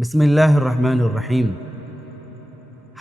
বিসমিল্লাহ রহমানুর রাহিম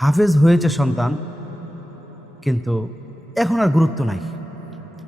হাফেজ হয়েছে সন্তান, কিন্তু এখন আর গুরুত্ব নাই।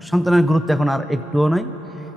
সন্তানের গুরুত্ব এখন আর একটুও নাই,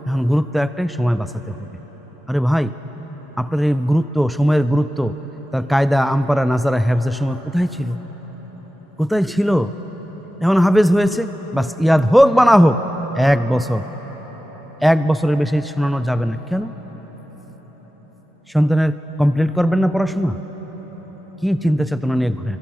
এখন গুরুত্ব একটাই, সময় বাঁচাতে হবে। আরে ভাই, আপনার এই গুরুত্ব, সময়ের গুরুত্ব, তার কায়দা, আম্পারা, নাজারা হ্যাফজের সময় কোথায় ছিল? কোথায় ছিল? এখন হাফেজ হয়েছে, বাস ইয়াদ হোক বা না হোক, এক বছর। এক বছরের বেশি শোনানো যাবে না। কেন? সন্তানের কমপ্লিট করবেন না পড়াশোনা? কি চিন্তা চেতনা নিয়ে ঘুরেন?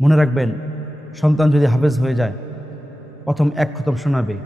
মনে রাখবেন, সন্তান যদি হাফেজ হয়ে যায়, প্রথম এক খতম শোনাবে।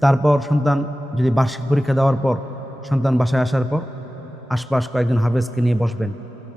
তারপর সন্তান যদি বার্ষিক পরীক্ষা দেওয়ার পর, সন্তান বাসায় আসার পর, আশপাশ কয়েকজন হাফেজকে নিয়ে বসবেন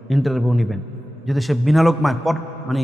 ইন্টারভিউ নেবেন। যদি সে বিনালোকমায় পর মানে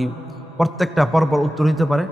প্রত্যেকটা পরপর উত্তর দিতে পারে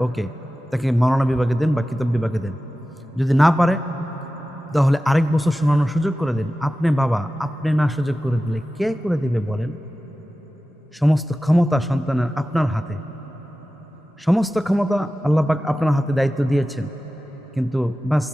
ওকে তাকে মরণা বিভাগে দেন বা কিতাব বিভাগে দেন। যদি না পারে তাহলে আরেক বছর শোনানোর সুযোগ করে দিন। আপনি বাবা, আপনি না সুযোগ করে দিলে কে করে দিবে বলেন? সমস্ত ক্ষমতা সন্তানের আপনার হাতে। সমস্ত ক্ষমতা আল্লাহ পাক আপনার হাতে দায়িত্ব দিয়েছেন। কিন্তু বাস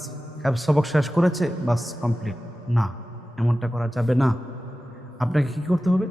সবক শেষ করেছে, বাস কমপ্লিট না, এমনটা করা যাবে না। আপনাকে কী করতে হবে?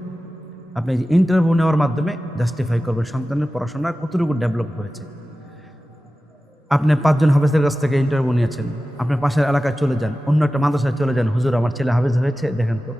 আপনি ইন্টারভিউ নেওয়ার মাধ্যমে জাস্টিফাই করবেন সন্তানের পড়াশোনা কতটুকু ডেভেলপ হয়েছে। আপনি পাঁচজন হাফেজের কাছ থেকে ইন্টারভিউ নিয়েছেন, আপনি পাশের এলাকায় চলে যান, অন্য একটা মাদ্রাসায় চলে যান। হুজুর, আমার ছেলে হাফেজ হয়েছে, দেখেন তো,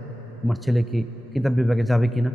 আমার ছেলে কি কিতাব বিভাগে যাবে কি না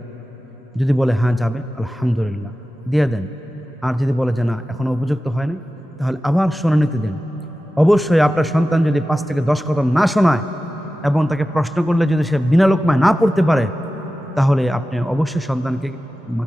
যদি বলে হ্যাঁ যাবে। আলহামদুলিল্লাহ, দিয়ে দেন। আর যদি বলে যে, না এখনও উপযুক্ত হয়নি তাহলে আবার শুনানিতে দেন। অবশ্যই আপনার সন্তান যদি পাঁচ থেকে দশ কদম না শোনায় এবং তাকে প্রশ্ন করলে যদি সে বিনা লোকমায় না পড়তে পারে, তাহলে আপনি অবশ্যই সন্তানকে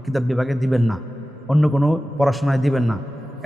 কিতাব বিভাগে দিবেন না। অন্য কোনো পড়াশোনায় দিবেন না।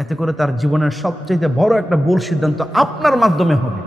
এতে করে তার জীবনের সবচেয়ে বড় একটা ভুল সিদ্ধান্ত আপনার মাধ্যমে হবে।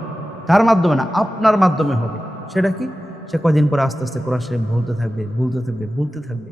তার মাধ্যমে না, আপনার মাধ্যমে হবে। সেটা কি? সে কয়দিন পরে আস্তে আস্তে কোরআন সে ভুলতে থাকবে ভুলতে থাকবে ভুলতে থাকবে।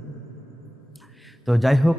তো যাই হোক,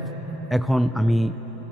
এখন আমি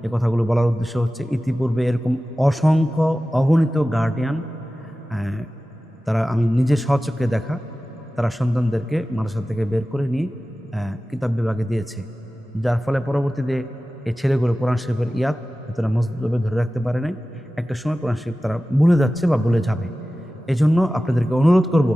এ কথাগুলো বলার উদ্দেশ্য হচ্ছে, ইতিপূর্বে এরকম অসংখ্য অগণিত গার্ডিয়ান তারা আমি নিজে সচক্ষে দেখা, তারা সন্তানদেরকে মাদ্রাসা থেকে বের করে নিয়ে কিতাব বিভাগে দিয়েছে। যার ফলে পরবর্তীতে এই ছেলেগুলো কোরআন শরীফের ইয়াদ তারা মজবুতভাবে ধরে রাখতে পারে নাই। একটা সময় কোরআন শরীফ তারা ভুলে যাচ্ছে বা ভুলে যাবে। এই জন্য আপনাদেরকে অনুরোধ করব,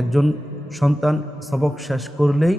একজন সন্তান সবক শেষ করলেই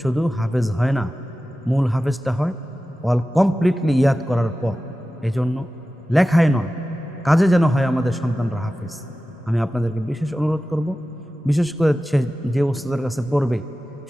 শুধু হাফেজ হয় না, মূল হাফেজটা হয় অল কমপ্লিটলি ইয়াদ করার পর। এই জন্য লেখায় নয়, কাজে যেন হয় আমাদের সন্তানরা হাফেজ। আমি আপনাদেরকে বিশেষ অনুরোধ করব, বিশেষ করে সে যে ওস্তাদের কাছে পড়বে,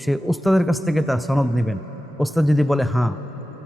সে ওস্তাদের কাছ থেকে তার সনদ নেবেন। ওস্তাদ যদি বলে হ্যাঁ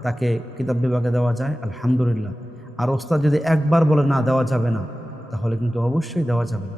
তাকে কিতাব বিভাগে দেওয়া যায়, আলহামদুলিল্লাহ। আর ওস্তাদ যদি একবার বলে না, দেওয়া যাবে না, তাহলে কিন্তু অবশ্যই দেওয়া যাবে না।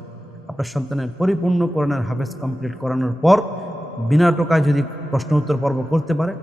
আপনার সন্তানের পরিপূর্ণ করণের হাফেজ কমপ্লিট করানোর পর, বিনা টোকায় যদি প্রশ্ন উত্তর পর্ব করতে পারে,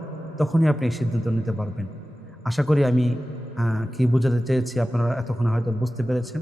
তখনই আপনি এই সিদ্ধান্ত নিতে পারবেন। আশা করি আমি কি বোঝাতে চেয়েছি আপনারা এতক্ষণ হয়তো বুঝতে পেরেছেন।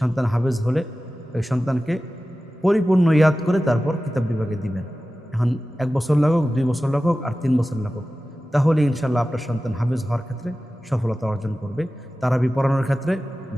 সন্তান হাফেজ হলে ওই সন্তানকে পরিপূর্ণ ইয়াদ করে তারপর কিতাব বিভাগে দিবেন। এখন এক বছর লাগুক, দুই বছর লাগুক, আর তিন বছর লাগুক। তাহলে ইনশাল্লাহ আপনার সন্তান হাফেজ হওয়ার ক্ষেত্রে সফলতা অর্জন করবে। তারাবি পড়ানোর ক্ষেত্রে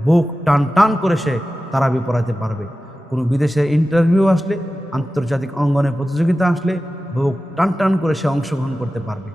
বুক টান টান করে সে তারাবি পড়াতে পারবে। কোনো বিদেশে ইন্টারভিউ আসলে, আন্তর্জাতিক অঙ্গনে প্রতিযোগিতা আসলে বুক টান টান করে সে অংশগ্রহণ করতে পারবে।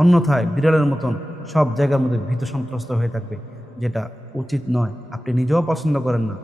অন্যথায় বিড়ালের মতন সব জায়গার মধ্যে ভীত সন্ত্রস্ত হয়ে থাকবে, যেটা উচিত নয়। আপনি নিজেও পছন্দ করেন না।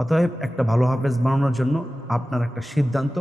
অতএব একটা ভালো হাফেজ বানানোর জন্য আপনার একটা সিদ্ধান্ত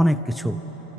অনেক কিছু